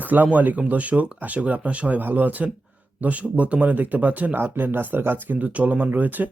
আসসালামু আলাইকুম দর্শক, আশা করি আপনারা সবাই ভালো আছেন। দর্শক, বর্তমানে দেখতে পাচ্ছেন আট লেন রাস্তার কাজ কিন্তু চলমান রয়েছে।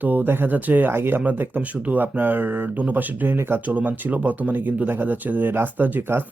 তো দেখা যাচ্ছে, আগে আমরা দেখতাম শুধু আপনার দোনো পাশে ড্রেনের কাজ চলমান ছিল, বর্তমানে কিন্তু দেখা যাচ্ছে যে রাস্তার যে কাজ,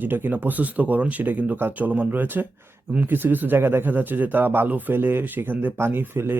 যেটা কিনা প্রশস্তকরণ, সেটা কিন্তু কাজ চলমান রয়েছে। এবং কিছু কিছু জায়গায় দেখা যাচ্ছে যে তারা বালু ফেলে, সেখান দিয়ে পানি ফেলে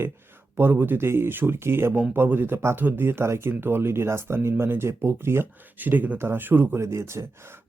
পরবর্তীতে সুরকি এবং পরবর্তীতে পাথর দিয়ে তারা কিন্তু অলরেডি রাস্তা নির্মাণের যে প্রক্রিয়া, সেটা কিন্তু তারা শুরু করে দিয়েছে।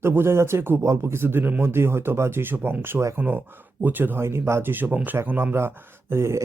তো বোঝা যাচ্ছে খুব অল্প কিছুদিনের মধ্যেই হয়তো বা যেসব অংশ এখনও উচ্ছেদ হয়নি বা যেসব অংশ এখনও আমরা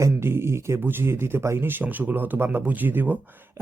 এনডিই কে বুঝিয়ে দিতে পারিনি সেই অংশগুলো হয়তো বা আমরা বুঝিয়ে দিব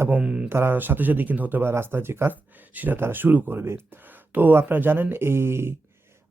এবং তারা সাথে সাথে কিন্তু হয়তো বা রাস্তার যে কাজ, সেটা তারা শুরু করবে। তো আপনারা জানেন এই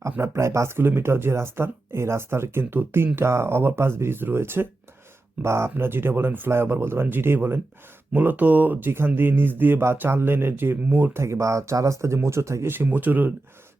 আপনার প্রায় পাঁচ কিলোমিটার যে রাস্তার, এই রাস্তার কিন্তু তিনটা ওভারপাস ব্রিজ রয়েছে। বা আপনারা যেটা বলেন, ফ্লাইওভার বলতে পারেন, যেটাই বলেন, মূলত যেখান দিয়ে নিচ দিয়ে বা চার লেনের যে মোড় থাকে বা চার রাস্তা যে মোচর থাকে, সেই মোচরের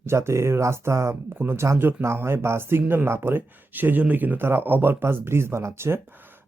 যাতে রাস্তা কোনো যানজট না হয় বা সিগন্যাল না পড়ে সেই জন্যই কিন্তু তারা ওভারপাস ব্রিজ বানাচ্ছে।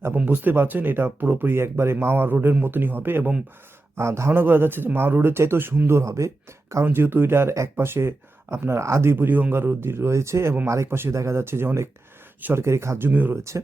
এবং বুঝতে পারছেন, এটা পুরোপুরি একবারে মাওয়া রোডের মতনই হবে এবং ধারণা করা যাচ্ছে যে মাওয়া রোডের চাইতেও সুন্দর হবে। কারণ যেহেতু এটার এক পাশে আপনার আদি বুড়িগঙ্গা নদী রয়েছে এবং আরেক পাশে দেখা যাচ্ছে যে অনেক সরকারি খাত জমিও রয়েছে।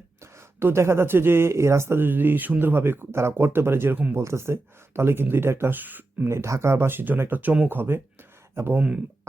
তো দেখা যাচ্ছে যে এই রাস্তাটা যদি সুন্দরভাবে তারা করতে পারে যেরকম বলতেছে, তাহলে কিন্তু এটা একটা মানে ঢাকাবাসীর জন্য একটা চমক হবে। এবং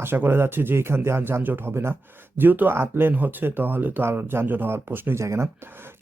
আশা করা যাচ্ছে যে এখান দিয়ে আর যানজট হবে না। যেহেতু আট লেন হচ্ছে, তাহলে তো আর যানজট হওয়ার প্রশ্নই জাগে না।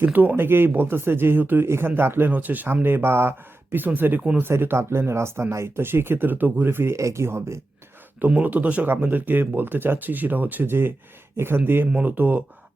কিন্তু অনেকেই বলতেছে যেহেতু এখান দিয়ে আট লেন হচ্ছে, সামনে বা পিছন সাইডে কোনো সাইডে তো আট লেনের রাস্তা নাই। তো সেই ক্ষেত্রে তো ঘুরে ফিরে একই হবে। তো মূলত দর্শক, আপনাদেরকে বলতে চাচ্ছি সেটা হচ্ছে যে এখান দিয়ে মূলত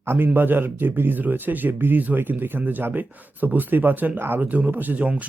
আমিনবাজার যে ব্রিজ রয়েছে, সে ব্রিজ হয়ে কিন্তু এখান দিয়ে যাবে। তো বুঝতেই পারছেন আরও যে অনুপাশে যে অংশ,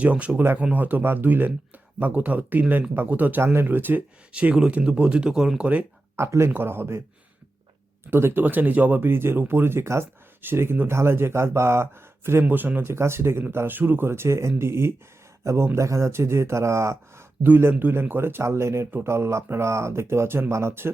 যে অংশগুলো এখন হয়তো বা দুই লেন বা কোথাও তিন লেন বা কোথাও চার লেন রয়েছে, সেগুলো কিন্তু বর্ধিতকরণ করে আট লেন করা হবে। তো দেখতে পাচ্ছেন, এই যে ওভার ব্রিজের উপরে যে কাজ, সেটা কিন্তু ঢালাই যে কাজ বা ফ্রেম বসানোর যে কাজ, সেটা কিন্তু তারা শুরু করেছে এনডিই। এবং দেখা যাচ্ছে যে তারা দুই লেন দুই লেন করে চার লেনের টোটাল আপনারা দেখতে পাচ্ছেন বানাচ্ছে।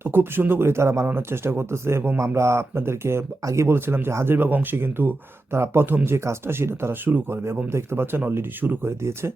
তো খুব সুন্দর করে তারা বানানোর চেষ্টা করতেছে এবং আমরা আপনাদেরকে আগে বলেছিলাম যে হাজিরবাগ অংশে কিন্তু তারা প্রথম যে কাজটা সেটা তারা শুরু করবে এবং দেখতে পাচ্ছেন অলরেডি শুরু করে দিয়েছে।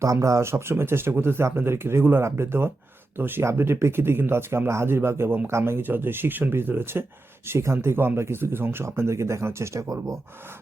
তো আমরা সবসময় চেষ্টা করতেছি আপনাদেরকে রেগুলার আপডেট দেওয়ার। তো সেই আপডেটের প্রেক্ষিতে কিন্তু আজকে আমরা হাজিরবাগ এবং কামাঙ্গিচর যে শিক্ষণ ব্রিজ রয়েছে, সেখান থেকেও আমরা কিছু কিছু অংশ আপনাদেরকে দেখানোর চেষ্টা করব।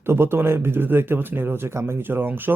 তো বর্তমানে ভিডিওতে দেখতে পাচ্ছেন, এটা হচ্ছে কামাঙ্গিচরের অংশ।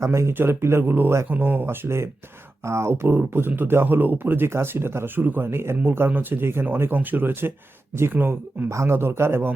কামাঙ্গিচরের পিলারগুলো এখনও আসলে উপর পর্যন্ত দেওয়া হলো, উপরে যে কাজ সেটা তারা শুরু করেনি। এর মূল কারণ হচ্ছে যে এখানে অনেক অংশ রয়েছে যেগুলো ভাঙা দরকার এবং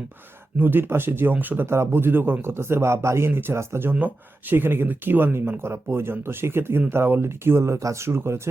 নদীর পাশে যে অংশটা তারা বর্ধিতকরণ করতেছে বা বাড়িয়ে নিচ্ছে রাস্তার জন্য, সেখানে কিন্তু কিওয়াল নির্মাণ করা প্রয়োজন। তো সেক্ষেত্রে কিন্তু তারা অলরেডি কিওয়ালের কাজ শুরু করেছে।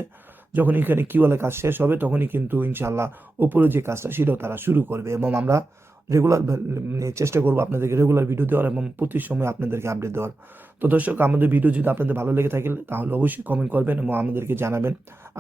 যখন এখানে কিওয়ালের কাজ শেষ হবে, তখনই কিন্তু ইনশাল্লাহ উপরে যে কাজটা, সেটাও তারা শুরু করবে এবং আমরা রেগুলার চেষ্টা করব আপনাদেরকে রেগুলার ভিডিও দেওয়ার এবং প্রতি সময় আপনাদেরকে আপডেট দেওয়ার। তো দর্শক, আমাদের ভিডিও যদি আপনাদের ভালো লেগে থাকে, তাহলে অবশ্যই কমেন্ট করবেন এবং আমাদেরকে জানাবেন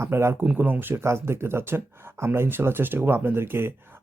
আপনারা আর কোন কোন অংশের কাজ দেখতে চাচ্ছেন। আমরা ইনশাল্লাহ চেষ্টা করব আপনাদেরকে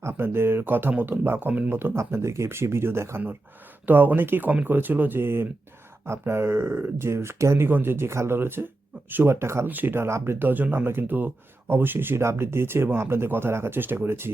আপনাদের কথা মতন বা কমেন্ট মতন আপনাদেরকে সেই ভিডিও দেখানোর। তো অনেকেই কমেন্ট করেছিল যে, আপনার যে ক্যান্ডিগঞ্জের যে খালটা রয়েছে সুবারটা খাল সেটার আপডেট দেওয়ার জন্য আমরা কিন্তু অবশ্যই সেটা আপডেট দিয়েছি এবং আপনাদের কথা রাখার চেষ্টা করেছি।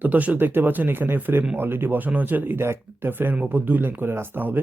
তো দর্শক দেখতে পাচ্ছেন, এখানে ফ্রেম অলরেডি বসানো হয়েছে, এটা একটা ফ্রেমের উপর দুই লেন করে রাস্তা হবে।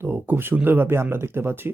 তো খুব সুন্দরভাবে আমরা দেখতে পাচ্ছি।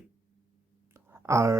আর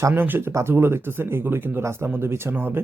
সামনে অংশে যে পাথরগুলো দেখতেছেন, এগুলো কিন্তু রাস্তার মধ্যে বিছানো হবে।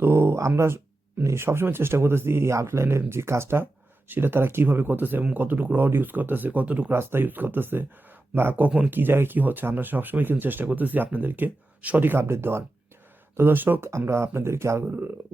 তো আমরা মানে সবসময় চেষ্টা করতেছি এই আউটলাইনের যে কাজটা, সেটা তারা কীভাবে করতেছে এবং কতটুকু রড ইউজ করতেছে, কতটুকু রাস্তা ইউজ করতেছে বা কখন কি জায়গায় কি হচ্ছে, আমরা সবসময় কিন্তু চেষ্টা করতেছি আপনাদেরকে সঠিক আপডেট দেওয়ার। তো দর্শক, আমরা আপনাদেরকে আর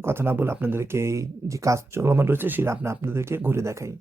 কথা না বলে আপনাদেরকে এই যে কাজ চলমান রয়েছে, সেটা আপনি আপনাদেরকে ঘুরে দেখাই।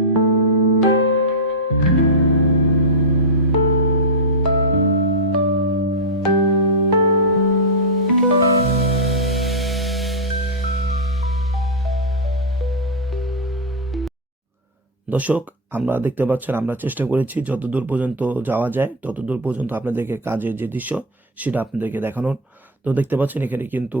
দর্শক, আমরা দেখতে পাচ্ছেন, আমরা চেষ্টা করেছি যতদূর পর্যন্ত যাওয়া যায়, ততদূর পর্যন্ত আপনাদেরকে কাজের যে দৃশ্য, সেটা আপনাদেরকে দেখানোর। তো দেখতে পাচ্ছেন, এখানে কিন্তু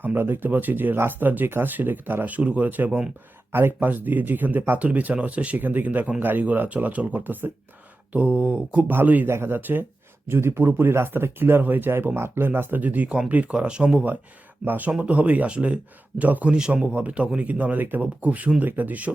আমরা দেখতে পাচ্ছি যে রাস্তার যে কাজ, সেটা তারা শুরু করেছে এবং আরেক পাশ দিয়ে যেখান থেকে পাথর বিছানো হচ্ছে, সেখান থেকে কিন্তু এখন গাড়ি ঘোড়া চলাচল করতেছে। তো খুব ভালোই দেখা যাচ্ছে, যদি পুরোপুরি রাস্তাটা ক্লিয়ার হয়ে যায় এবং আটলেন রাস্তা যদি কমপ্লিট করা সম্ভব হয়, বা সম্ভব তো হবেই, আসলে যখনই সম্ভব হবে, তখনই কিন্তু আমরা দেখতে পাবো খুব সুন্দর একটা দৃশ্য।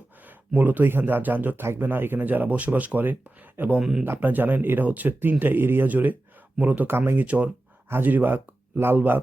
মূলত এখানে আর যানজট থাকবে না, এখানে যারা বসবাস করে এবং আপনারা জানেন এরা হচ্ছে তিনটা এরিয়া জুড়ে, মূলত কামরাঙ্গি চর, হাজিরিবাগ, লালবাগ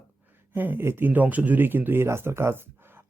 হ্যাঁ এই তিনটা অংশ জুড়েই কিন্তু এই রাস্তার কাজ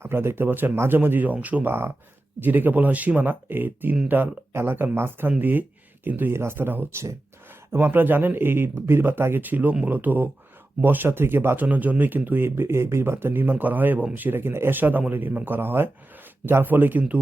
আপনারা দেখতে পাচ্ছেন। মাঝামাঝি যে অংশ বা যেটাকে বলা হয় সীমানা, এই তিনটার এলাকার মাঝখান দিয়ে কিন্তু এই রাস্তাটা হচ্ছে। এবং আপনারা জানেন এই বীরবারটা আগে ছিল, মূলত বর্ষা থেকে বাঁচানোর জন্যই কিন্তু এই বি- এই বীরবারটা নির্মাণ করা হয় এবং সেটা কিনা এরশাদ আমলে নির্মাণ করা হয়, যার ফলে কিন্তু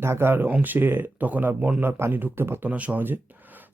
ঢাকার অংশে তখন আর বন্যার পানি ঢুকতে পারতো না সহজে।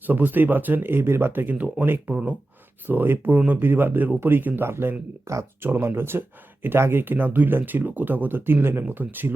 সো বুঝতেই পারছেন, এই বীরবারটা কিন্তু অনেক পুরনো। সো এই পুরনো বীরবাদের উপরেই কিন্তু আট লাইন কাজ চলমান রয়েছে। এটা আগে কিনা দুই লাইন ছিল, কোথাও কোথাও তিন লাইনের মতন ছিল।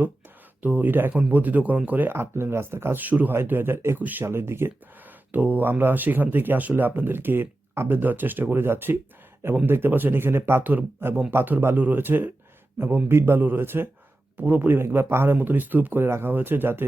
তো, এটা এখন বর্ধিতকরণ করে আট লেন রাস্তার কাজ শুরু হয় দুই হাজার একুশ সালের দিকে। তো, আমরা সেখান থেকে আসলে আপনাদেরকে আপডেট দেওয়ার চেষ্টা করে যাচ্ছি। এবং দেখতে পাচ্ছেন, এখানে পাথর এবং পাথর বালু রয়েছে এবং বিট বালু রয়েছে। পুরোপুরি একবার পাহাড়ের মতন স্তূপ করে রাখা হয়েছে যাতে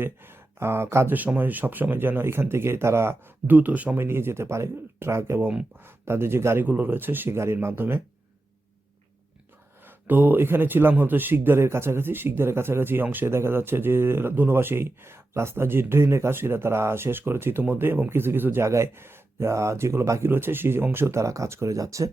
কাজের সময় সব সময় যেন এখান থেকে তারা দ্রুত সময় নিয়ে যেতে পারে ট্রাক এবং তাদের যে গাড়িগুলো রয়েছে সেই গাড়ির মাধ্যমে। তো এখানে ছিলাম হয়তো শিকদারের কাছাকাছি। শিকদারের কাছাকাছি অংশে দেখা যাচ্ছে যে দোনোপাশেই রাস্তা যে ড্রেনের কাজ সেটা তারা শেষ করেছে ইতিমধ্যে এবং কিছু কিছু জায়গায় যেগুলো বাকি রয়েছে সেই অংশেও তারা কাজ করে যাচ্ছে।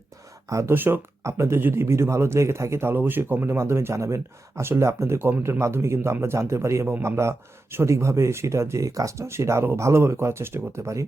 দর্শক, আপনাদের যদি ভিডিও ভালো লেগে থাকে, তাহলে অবশ্যই কমেন্টের মাধ্যমে জানাবেন। আসলে আপনাদের কমেন্টের মাধ্যমে কিন্তু আমরা জানতে পারি এবং আমরা সঠিকভাবে সেটা যে কাজটা, সেটা আরও ভালোভাবে করার চেষ্টা করতে পারি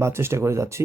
বা চেষ্টা করে যাচ্ছি।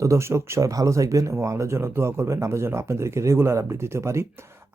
তো দর্শক, সবাই ভালো থাকবেন এবং আমাদের জন্য দোয়া করবেন, আমরা যেন আপনাদেরকে রেগুলার আপডেট দিতে পারি।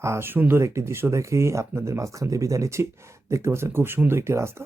আর সুন্দর একটি দৃশ্য দেখেই আপনাদের মাঝখান দিয়ে বিদায় নিচ্ছি। দেখতে পাচ্ছেন খুব সুন্দর একটি রাস্তা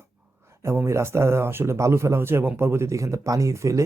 এবং এই রাস্তা আসলে বালু ফেলা হয়েছে এবং পরবর্তীতে এখান পানি ফেলে,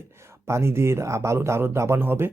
পানি দিয়ে বালুটা আরও দাবানো হবে।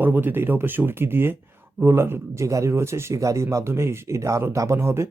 পরবর্তীতে এটা উপরে সুরকি দিয়ে রোলার যে গাড়ি রয়েছে, সেই গাড়ির মাধ্যমে এটা আরও দাবানো হবে।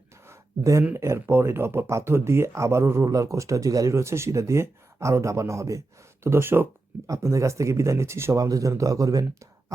দেন এরপর এটা ওপর পাথর দিয়ে আবারও রোলার কোস্টার যে গাড়ি রয়েছে, সেটা দিয়ে আরও দাবানো হবে। তো দর্শক, আপনাদের কাছ থেকে বিদায় নিচ্ছি। সবাই আমাদের জন্য দোয়া করবেন।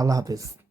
আল্লাহ হাফেজ।